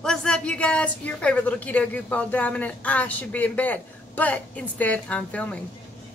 What's up, you guys? Your favorite little keto goofball diamond, and I should be in bed, but instead I'm filming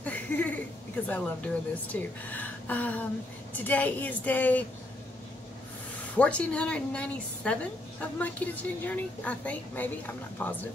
because I love doing this too. Um, today is day 1497 of my ketogenic journey, I think, maybe. I'm not positive.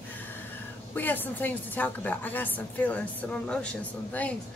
We got some things to talk about. I got some feelings, some emotions, some things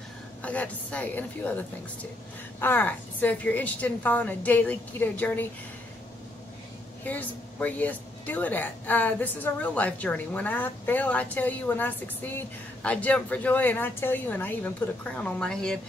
I got to say, and a few other things too. All right, so if you're interested in following a daily keto journey, here's where you do it at. Uh, this is a real life journey. When I fail, I tell you. When I succeed, I jump for joy and I tell you. And I even put a crown on my head.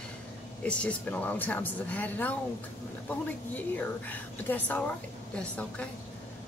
It's just been a long time since I've had it on, coming up on a year. But that's all right. That's okay.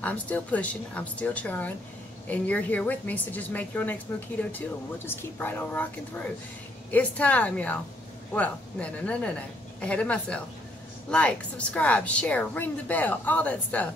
I'm still pushing. I'm still trying. And you're here with me, so just make your next move keto too, and we'll just keep right on rocking through. It's time, y'all. Well, no, no, no, no, no. Ahead of myself. Like, subscribe, share, ring the bell, all that stuff.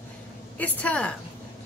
It's time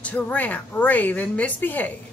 to rant, rave, and misbehave.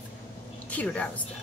Keto Diamond style.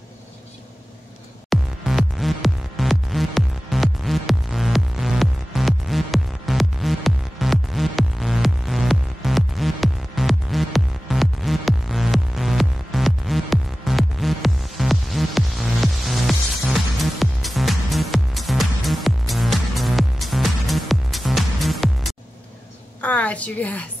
All right, you guys.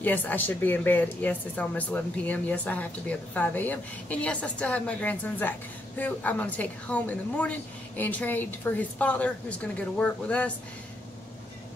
Yes, I should be in bed. Yes, it's almost 11 p.m. Yes, I have to be up at 5 a.m. And yes, I still have my grandson, Zach, who I'm going to take home in the morning and trade for his father, who's going to go to work with us.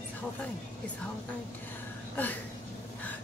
It's the whole thing. It's the whole thing.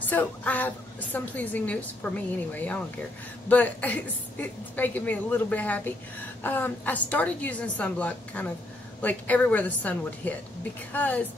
So I have some pleasing news for me anyway. I don't care, but it's, it's making me a little bit happy. Um, I started using sunblock kind of like everywhere the sun would hit because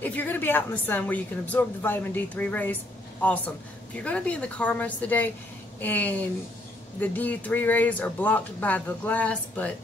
if you're going to be out in the sun where you can absorb the vitamin D3 rays, awesome. If you're going to be in the car most of the day and the D3 rays are blocked by the glass, but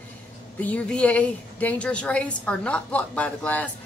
the UVA dangerous rays are not blocked by the glass,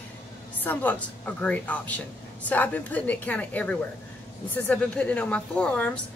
sunblock's a great option. So I've been putting it kind of everywhere. And since I've been putting it on my forearms,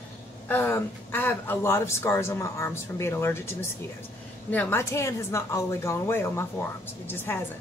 um, I have a lot of scars on my arms from being allergic to mosquitoes. Now, my tan has not all the way gone away on my forearms. It just hasn't.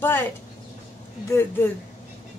But the the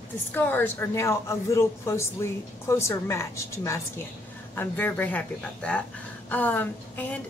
the scars are now a little closely closer match to my skin. I'm very very happy about that. Um, and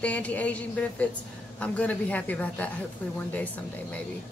the anti-aging benefits, I'm going to be happy about that. Hopefully one day, someday, maybe.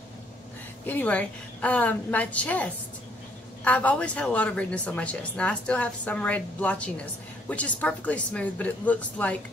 Anyway, um, my chest. I've always had a lot of redness on my chest. Now I still have some red blotchiness, which is perfectly smooth, but it looks like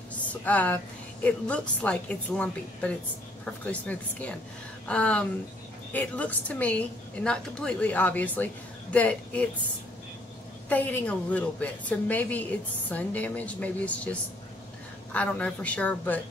uh, it looks like it's lumpy, but it's perfectly smooth skin. Um, it looks to me, and not completely obviously, that it's fading a little bit. So maybe it's sun damage. Maybe it's just, I don't know for sure, but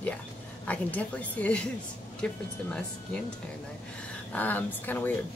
yeah, I can definitely see a difference in my skin tone there. Um, it's kind of weird,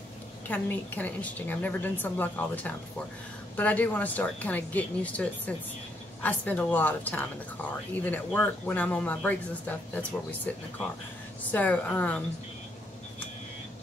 kind of neat, kind of interesting. I've never done sunblock all the time before, but I do want to start kind of getting used to it since I spend a lot of time in the car. Even at work, when I'm on my breaks and stuff, that's where we sit in the car. So, um,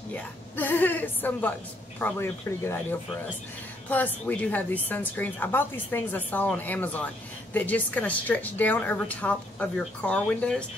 yeah, sunblock's probably a pretty good idea for us. Plus, we do have these sunscreens. I bought these things I saw on Amazon that just kind of stretch down over top of your car windows.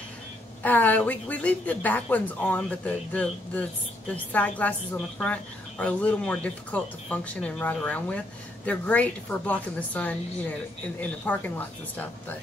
Uh, we, we leave the back ones on, but the, the, the, the side glasses on the front are a little more difficult to function and ride around with. They're great for blocking the sun, you know, in, in the parking lots and stuff, but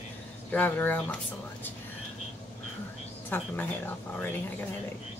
driving around not so much. Talking my head off already. I got a headache.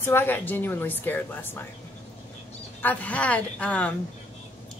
So I got genuinely scared last night. I've had, um,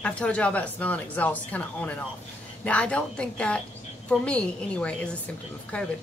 I've told y'all about smelling exhaust kind of on and off. Now, I don't think that, for me anyway, is a symptom of COVID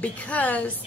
because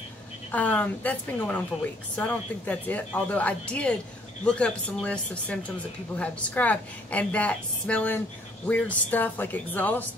um, that's been going on for weeks. So I don't think that's it. Although I did look up some lists of symptoms that people have described, and that smelling weird stuff like exhaust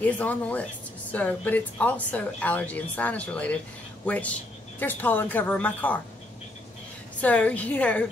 is on the list. So, but it's also allergy and sinus related, which there's pollen cover in my car. So, you know,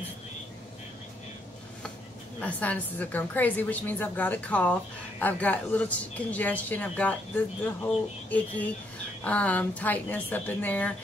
my sinuses have gone crazy, which means I've got a cough, I've got a little congestion, I've got the, the whole icky um, tightness up in there.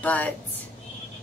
But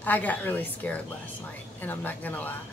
I got really scared last night, and I'm not going to lie.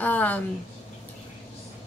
Um,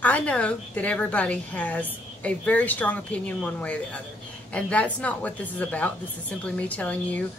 I know that everybody has a very strong opinion one way or the other. And that's not what this is about. This is simply me telling you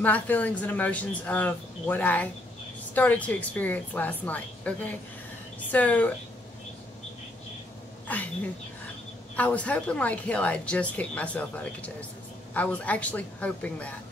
my feelings and emotions of what I started to experience last night, okay? So I was hoping like hell I'd just kicked myself out of ketosis. I was actually hoping that.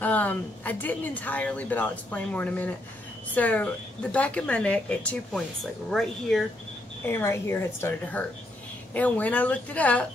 Um, I didn't entirely, but I'll explain more in a minute. So the back of my neck at two points, like right here and right here, had started to hurt. And when I looked it up,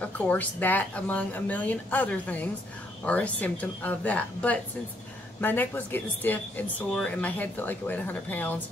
of course, that among a million other things are a symptom of that. But since my neck was getting stiff and sore and my head felt like it weighed 100 pounds,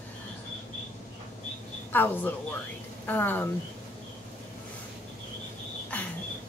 I was a little worried. Um,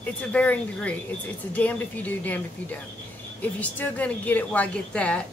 it's a varying degree. It's, it's a damned if you do, damned if you don't. If you're still going to get it, why get that?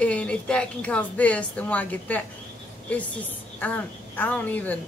And if that can cause this, then why get that? It's just, um, I don't even,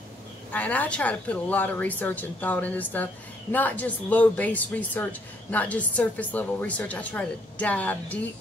and I try to put a lot of research and thought into stuff, not just low base research, not just surface level research. I try to dive deep,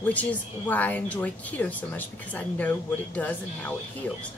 which is why I enjoy keto so much because I know what it does and how it heals.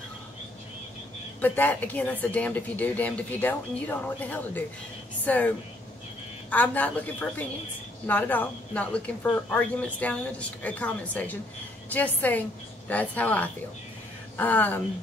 But that, again, that's a damned if you do, damned if you don't, and you don't know what the hell to do. So, I'm not looking for opinions. Not at all. Not looking for arguments down in the uh, comment section. Just saying that's how I feel. Um,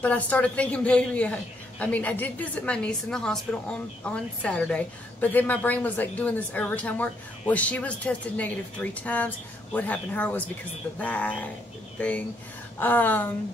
but I started thinking, maybe I, I mean, I did visit my niece in the hospital on, on Saturday, but then my brain was like doing this overtime work. Well, she was tested negative three times. What happened to her was because of the that thing. Um,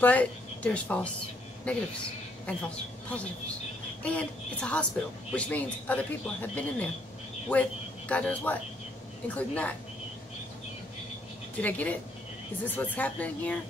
but there's false negatives and false positives. And it's a hospital, which means other people have been in there with God knows what, including that. Did I get it? Is this what's happening here?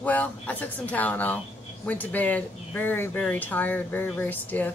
Well, I took some Tylenol, went to bed, very, very tired, very, very stiff,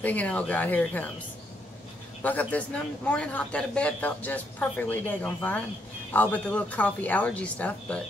thinking, oh God, here it comes. Woke up this morning, hopped out of bed, felt just perfectly daggone fine. All but the little coffee allergy stuff, but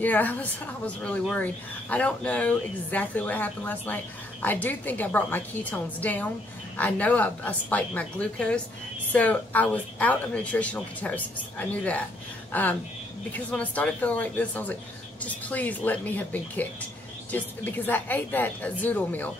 you know, I was I was really worried. I don't know exactly what happened last night. I do think I brought my ketones down. I know I, I spiked my glucose, so I was out of nutritional ketosis. I knew that um, because when I started feeling like this, I was like, just please let me have been kicked. Just because I ate that zoodle meal.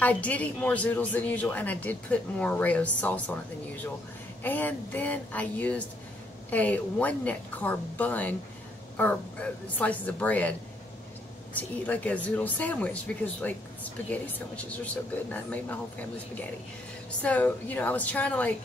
I did eat more zoodles than usual, and I did put more Rao's sauce on it than usual. And then I used a one net carb bun or uh, slices of bread to eat like a zoodle sandwich because like spaghetti sandwiches are so good and I made my whole family spaghetti. So, you know, I was trying to like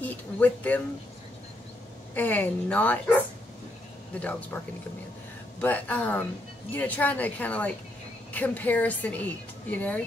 eat with them and not the dog's barking to come in. But um, you know, trying to kind of like comparison eat, you know.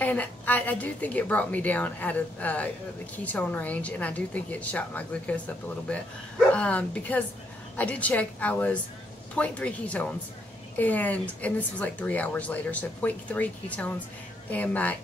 And I, I, do think it brought me down out of uh, the ketone range, and I do think it shot my glucose up a little bit um, because I did check. I was 0.3 ketones, and and this was like three hours later. So 0.3 ketones, and my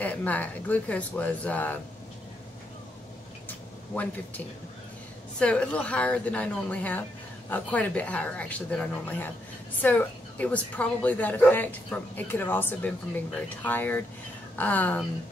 uh, my glucose was uh, 115. So a little higher than I normally have, uh, quite a bit higher actually than I normally have. So it was probably that effect. From it could have also been from being very tired. Um,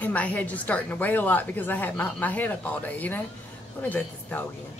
and my head just starting to weigh a lot because I had my, my head up all day, you know. Let me let this dog in.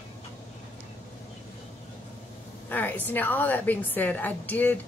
Alright, so now all that being said, I did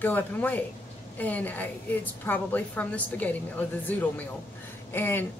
go up in weight. And I, it's probably from the spaghetti meal, or the zoodle meal. And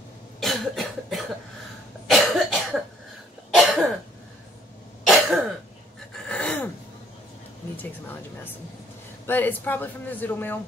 But it's probably from the zoodle meal.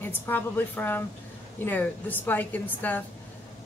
It's probably from, you know, the spike and stuff.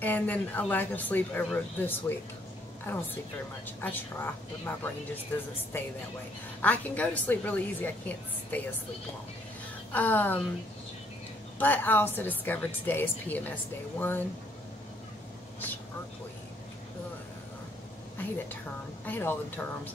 And then a lack of sleep over this week. I don't sleep very much. I try, but my brain just doesn't stay that way. I can go to sleep really easy. I can't stay asleep long. Um, but I also discovered today is PMS day one. I hate that term. I hate all the terms.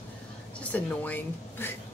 Just annoying.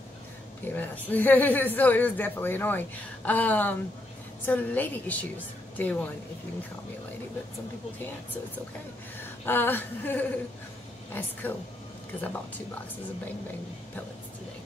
PMS. so it was definitely annoying. Um, so lady issues, day one, if you can call me a lady, but some people can't, so it's okay. Uh, that's cool, because I bought two boxes of Bang Bang pellets today.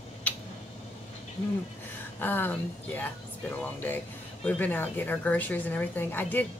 um, yeah, it's been a long day. We've been out getting our groceries and everything. I did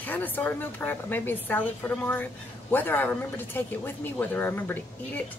kind of sort of meal prep, maybe a salad for tomorrow. Whether I remember to take it with me, whether I remember to eat it,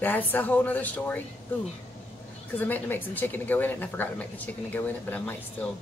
that's a whole nother story. Ooh, because I meant to make some chicken to go in it, and I forgot to make the chicken to go in it, but I might still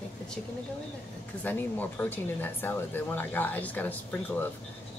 make the chicken to go in it, because I need more protein in that salad than what I got. I just got a sprinkle of,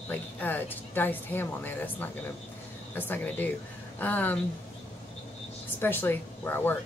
like, uh, diced ham on there. That's not gonna, that's not gonna do. Um, especially where I work.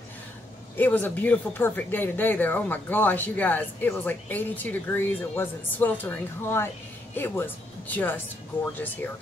It was a beautiful, perfect day today, though. Oh my gosh, you guys. It was like 82 degrees. It wasn't sweltering hot. It was just gorgeous here.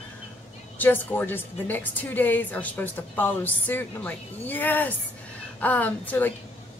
Just gorgeous. The next two days are supposed to follow suit. And I'm like, yes. Um, so, like,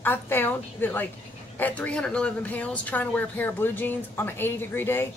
I found that, like, at 311 pounds, trying to wear a pair of blue jeans on an 80 degree day,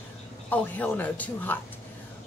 oh, hell no, too hot.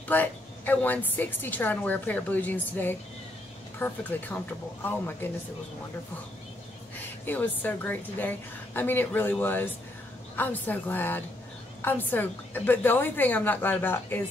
But at 160, trying to wear a pair of blue jeans today, perfectly comfortable. Oh my goodness, it was wonderful. It was so great today. I mean, it really was. I'm so glad. I'm so, but the only thing I'm not glad about is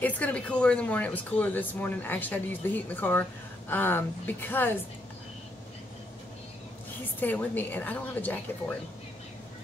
it's going to be cooler in the morning. It was cooler this morning. I actually had to use the heat in the car um, because he's staying with me and I don't have a jacket for him.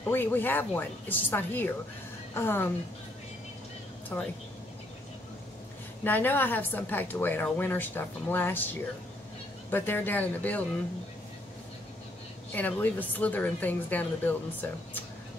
We, we have one. It's just not here. Um, sorry. Now I know I have some packed away in our winter stuff from last year, but they're down in the building, and I believe the slithering thing's down in the building, so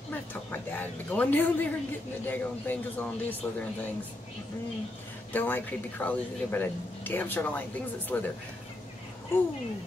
I'm gonna to talk my dad into going down there and getting the daggone thing because don't do slithering things. Mm-mm. Don't like creepy crawlies either, but I damn sure don't like things that slither. Ooh,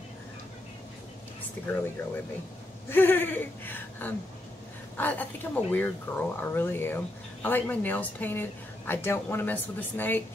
it's the girly girl in me. um, I, I think I'm a weird girl. I really am. I like my nails painted. I don't want to mess with a snake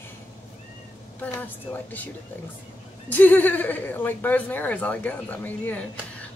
but I still like to shoot at things. I like bows and arrows. I like guns. I mean, you know,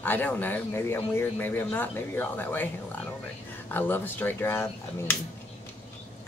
I don't know. Maybe I'm weird. Maybe I'm not. Maybe you're all that way. Hell, I don't know. I love a straight drive. I mean,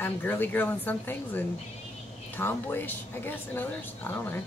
I'm girly girl in some things and tomboyish, I guess, in others. I don't know.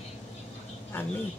I'm me.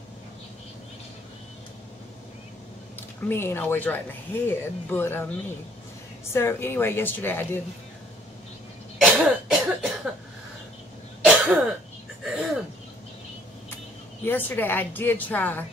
Me ain't always right in the head, but I'm me. So anyway, yesterday I did Yesterday I did try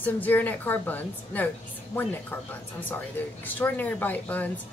some zero net carb buns. No, one net carb buns. I'm sorry. They're extraordinary bite buns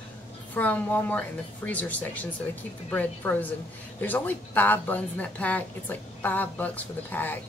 from Walmart in the freezer section, so they keep the bread frozen. There's only five buns in that pack. It's like five bucks for the pack.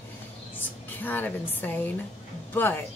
It's kind of insane, but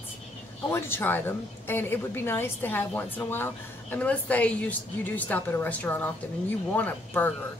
I wanted to try them, and it would be nice to have once in a while. I mean, let's say you you do stop at a restaurant often and you want a burger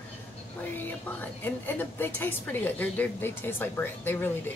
where you bun? And and the, they taste pretty good. They're, they're, they taste like bread. They really do.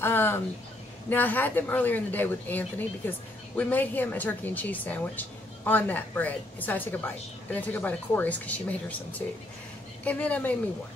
Um, now I had them earlier in the day with Anthony because we made him a turkey and cheese sandwich on that bread. So I took a bite. And I took a bite of Corey's because she made her some too. And then I made me one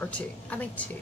or two. I made two.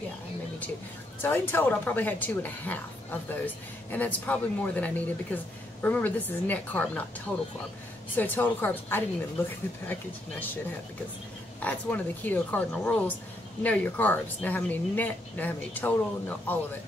Yeah, I made me two. So in total, I probably had two and a half of those. And that's probably more than I needed because remember, this is net carb, not total carb. So total carbs, I didn't even look at the package and I should have because that's one of the keto cardinal rules. Know your carbs. Know how many net, know how many total, know all of it.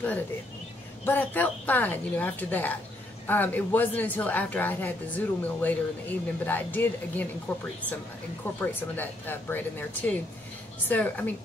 But I didn't. But I felt fine, you know, after that. Um, it wasn't until after I had had the zoodle meal later in the evening, but I did again incorporate some incorporate some of that uh, bread in there too. So I mean,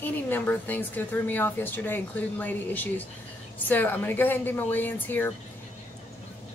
any number of things could have threw me off yesterday, including lady issues. So I'm gonna go ahead and do my weigh-ins here.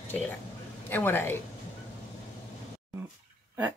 Check it out, and what I ate. Uh,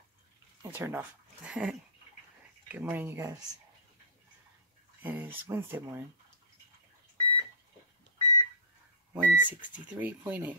it turned off. Good morning, you guys. It is Wednesday morning. 163.8.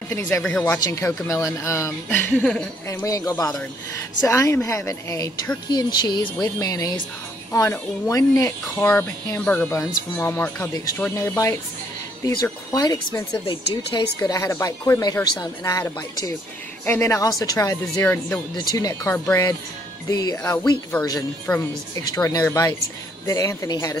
Anthony's over here watching Cocomelon, um, and we ain't gonna bother him. So I am having a turkey and cheese with mayonnaise on one net carb hamburger buns from Walmart called the Extraordinary Bites. These are quite expensive. They do taste good. I had a bite. Corey made her some, and I had a bite too. And then I also tried the zero, the, the two net carb bread the uh, wheat version from Extraordinary Bites that Anthony had a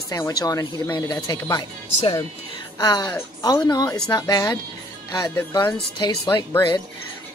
sandwich on and he demanded I take a bite. So, uh, all in all, it's not bad. Uh, the buns taste like bread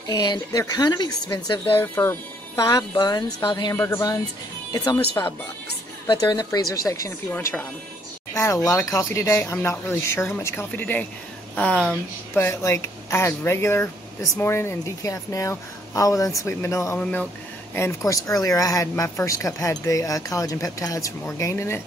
and they're kind of expensive though for five buns, five hamburger buns. It's almost five bucks, but they're in the freezer section if you want to try them. I had a lot of coffee today. I'm not really sure how much coffee today, um, but like I had regular this morning and decaf now, all with unsweetened vanilla almond milk. And of course, earlier I had my first cup had the uh, collagen peptides from Orgain in it,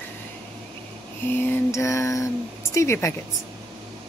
and um, stevia packets.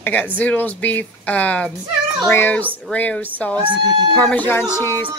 I got Zoodles beef, um, Rao's, Rao's sauce, Parmesan cheese,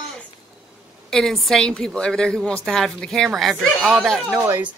and insane people over there who wants to hide from the camera after all that noise.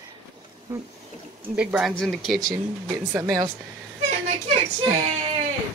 Big Brian's in the kitchen getting something else. In the kitchen!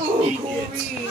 Ooh, Corey.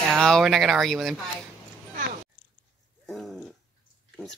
No, we're not going to argue with him. It's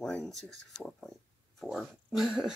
164.4.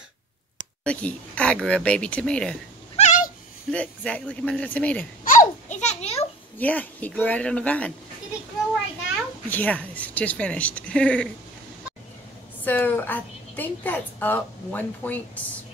Looky, I grew a baby tomato. Hi. Look, Zach, look at my little tomato. Oh, is that new? Yeah, he grew out on the vine. Did it grow right now? Yeah, it's just finished. so I think that's up 1.4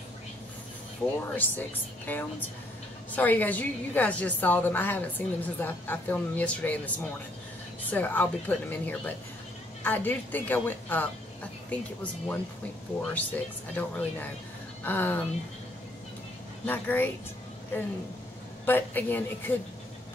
or 6 pounds. Sorry, you guys, you, you guys just saw them. I haven't seen them since I, I filmed them yesterday and this morning. So I'll be putting them in here. But I do think I went up. I think it was 1.4 or 6. I don't really know. Um, not great. and But again, it could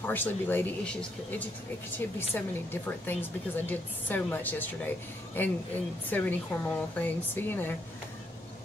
partially be lady issues. It, it could be so many different things because I did so much yesterday and, and so many hormonal things. So, you know,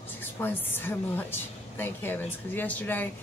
this explains so much. Thank heavens. Because yesterday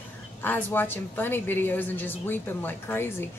I was watching funny videos and just weeping like crazy.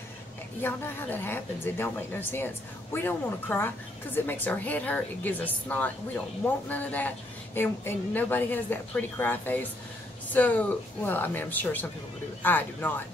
Y'all know how that happens. It don't make no sense. We don't want to cry because it makes our head hurt. It gives us snot. We don't want none of that. And, and nobody has that pretty cry face. So, well, I mean, I'm sure some people do. I do not.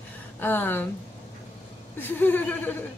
Um,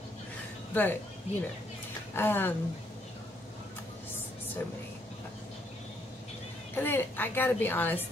but, you know, um, so many. And then I got to be honest,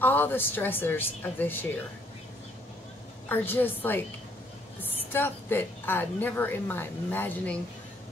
all the stressors of this year are just like stuff that I never in my imagining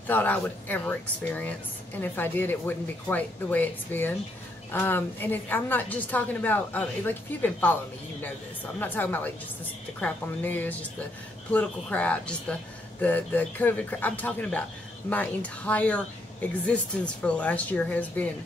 thought I would ever experience. And if I did, it wouldn't be quite the way it's been. Um, and it, I'm not just talking about, uh, like, if you've been following me, you know this. I'm not talking about, like, just the, the crap on the news, just the political crap, just the, the, the COVID crap. I'm talking about my entire existence for the last year has been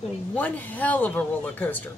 one hell of a roller coaster.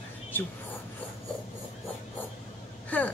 Huh.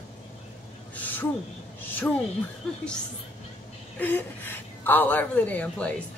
Shoom. All over the damn place.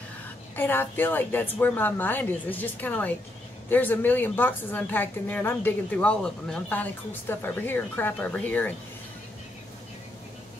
And I feel like that's where my mind is. It's just kind of like, there's a million boxes unpacked in there and I'm digging through all of them and I'm finding cool stuff over here and crap over here and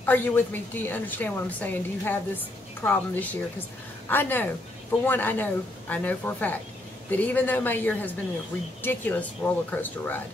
are you with me do you understand what I'm saying do you have this problem this year because I know for one I know I know for a fact that even though my year has been a ridiculous roller coaster ride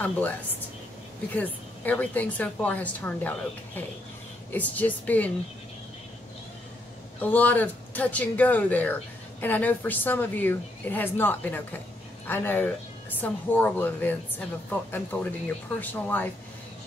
I'm blessed because everything so far has turned out okay it's just been a lot of touch and go there and I know for some of you, it has not been okay. I know some horrible events have unfolded in your personal life,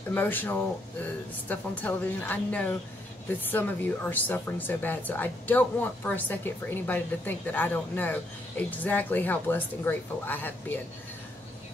emotional uh, stuff on television. I know that some of you are suffering so bad. So I don't want for a second for anybody to think that I don't know exactly how blessed and grateful I have been.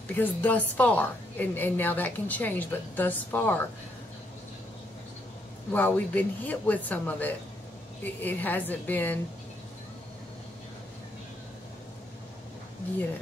Because thus far, and, and now that can change, but thus far, while we've been hit with some of it, it, it hasn't been you know,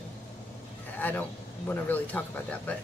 I don't want to really talk about that, but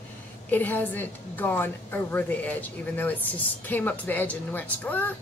it hasn't gone over the edge, even though it's just came up to the edge and went straight.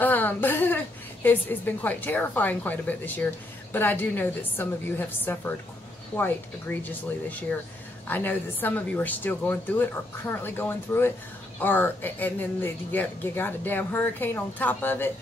Um, it's, it's been quite terrifying quite a bit this year. But I do know that some of you have suffered quite egregiously this year. I know that some of you are still going through it or currently going through it or and then the, you, got, you got a damn hurricane on top of it.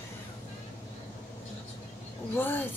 What?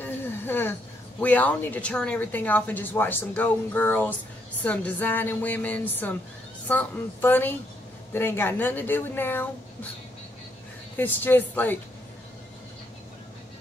Uh, we all need to turn everything off and just watch some Golden Girls, some Designing Women, some something funny that ain't got nothing to do with now. it's just like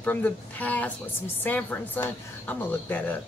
from the past, what some Sanford and Son. I'm gonna look that up.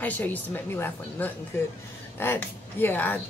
That show used to make me laugh when nothing could. That yeah, I,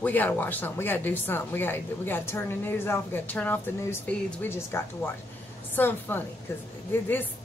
we gotta watch something. We gotta do something. We gotta we gotta turn the news off. We gotta turn off the news feeds. We just got to watch something funny because this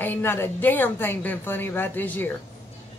Ain't not a damn thing been funny about this year.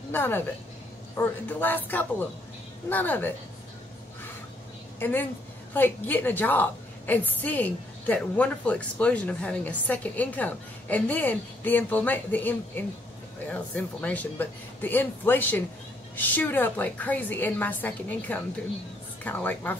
None of it. Or the last couple of them. None of it. And then, like, getting a job and seeing that wonderful explosion of having a second income. And then the inflammation, the in, in, well, it's inflammation, but the inflation shoot up like crazy in my second income. It's kind of like my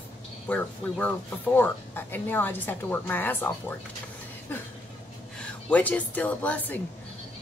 where we were before. Uh, and now I just have to work my ass off for it. Which is still a blessing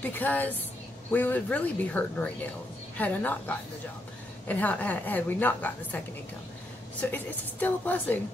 because we would really be hurting right now had I not gotten the job and how, had we not gotten the second income. So it, it's still a blessing,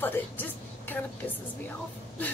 but it just kind of pisses me off.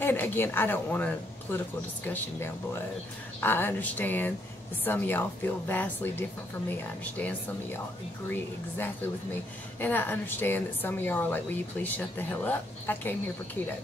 and again, I don't want a political discussion down below. I understand that some of y'all feel vastly different from me. I understand some of y'all agree exactly with me. And I understand that some of y'all are like, will you please shut the hell up? I came here for keto.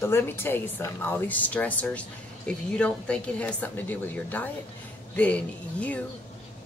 But let me tell you something, all these stressors If you don't think it has something to do with your diet, then you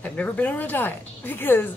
have never been on a diet because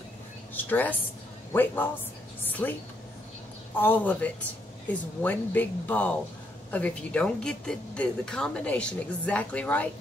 stress, weight loss, sleep, all of it is one big ball of if you don't get the, the, the combination exactly right,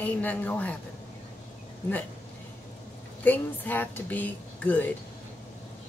ain't nothing gonna happen. Nothing. Things have to be good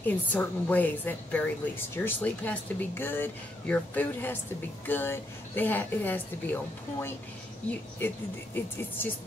in certain ways at very least. Your sleep has to be good. Your food has to be good. They have it has to be on point. You it, it, it it's just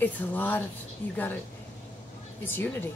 it's a lot of you gotta it's unity.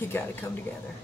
You gotta come together.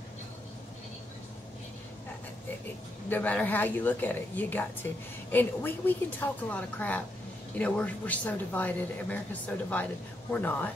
No matter how you look at it, you got to. And we, we can talk a lot of crap. You know, we're, we're so divided. America's so divided. We're not.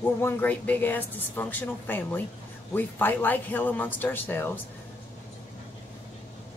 We're one great big ass dysfunctional family. We fight like hell amongst ourselves.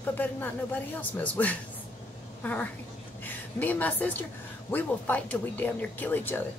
But better not nobody else mess with us. All right? Me and my sister, we will fight till we damn near kill each other.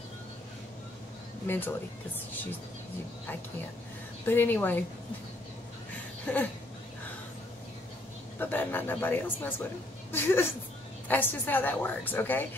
Mentally, because she's, you, I can't. But anyway. but better not nobody else mess with him. That's just how that works, okay?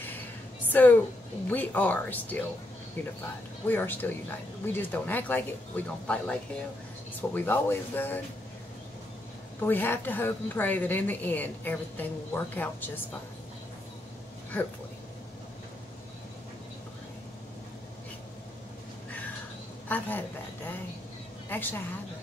So we are still unified. We are still united. We just don't act like it. we to fight like hell. It's what we've always done. But we have to hope and pray that in the end, everything will work out just fine. Hopefully. I've had a bad day. Actually, I haven't.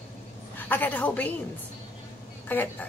I got the whole beans. I got. Uh,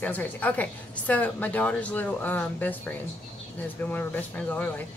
sounds crazy. Okay, so my daughter's little um, best friend has been one of her best friends all her life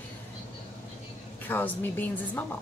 calls me Beans as Mama.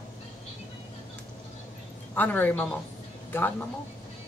Honorary Mama. God Mama.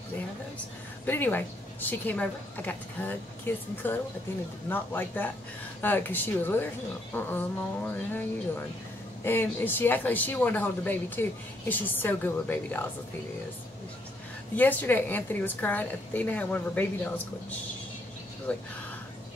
They have those. But anyway, she came over. I got to hug, kiss, and cuddle. I think did not like that because uh, she was with her. She was like, uh-uh, Mama, how you doing? And, and she like she wanted to hold the baby too. And she's so good with baby dolls, Athena is. Yesterday, Anthony was crying. Athena had one of her baby dolls going, shh. Was like,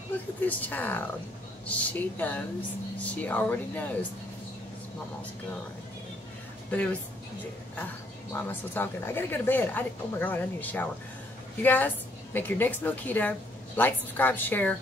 look at this child. She knows. She already knows mama's girl right there. But it was, uh, why am I still talking? I gotta go to bed. I oh my god, I need a shower. You guys, make your next meal keto. Like, subscribe, share.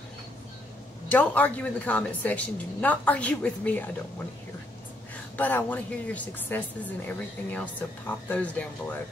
Don't argue in the comment section. Do not argue with me. I don't want to hear it. But I want to hear your successes and everything else, so pop those down below.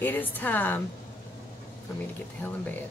It is time for me to get the hell in bed.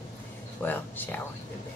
Well, shower in bed.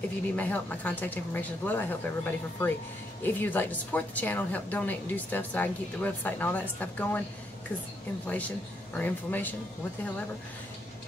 If you need my help, my contact information is below. I help everybody for free. If you'd like to support the channel, help donate and do stuff so I can keep the website and all that stuff going, because inflation or inflammation, what the hell ever.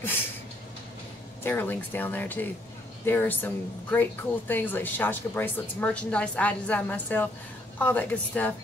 there are links down there too. There are some great cool things like Shashka bracelets, merchandise I designed myself, all that good stuff.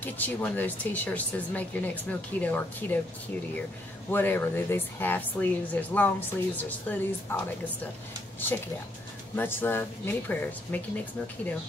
Get you one of those t-shirts that says make your next meal keto or keto cutie whatever. There's half sleeves, there's long sleeves, there's hoodies, all that good stuff. Check it out. Much love, many prayers. Make your next meal keto.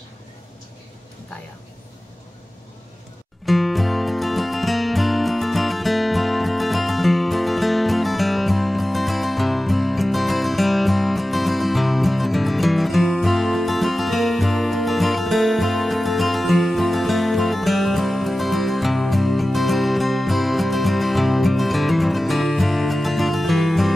Bye, y'all.